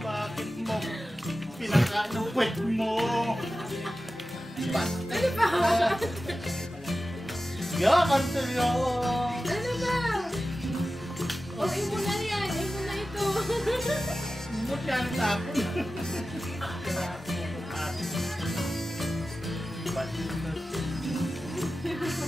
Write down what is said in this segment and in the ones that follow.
Bakit mo pinakaano mo? Basta ba? Ba? Yakan sa'yo. Ano ba? O, oh, imo na yan. Imo na ito. Umot yan tapon.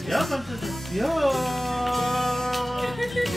Yakan sa'yo.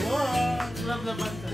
Yan. Love the banda.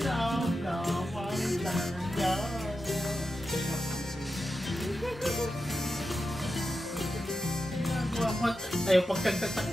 No, no, one time, Muhammad ayo pagkagtag sa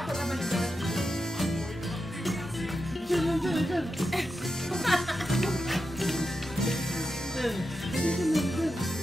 ako naman doon. Diyan, diyan, diyan. Diyan, diyan.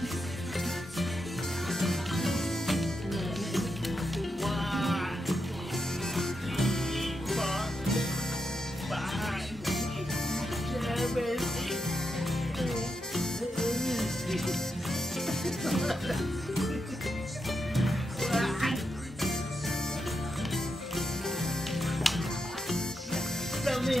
Tell me,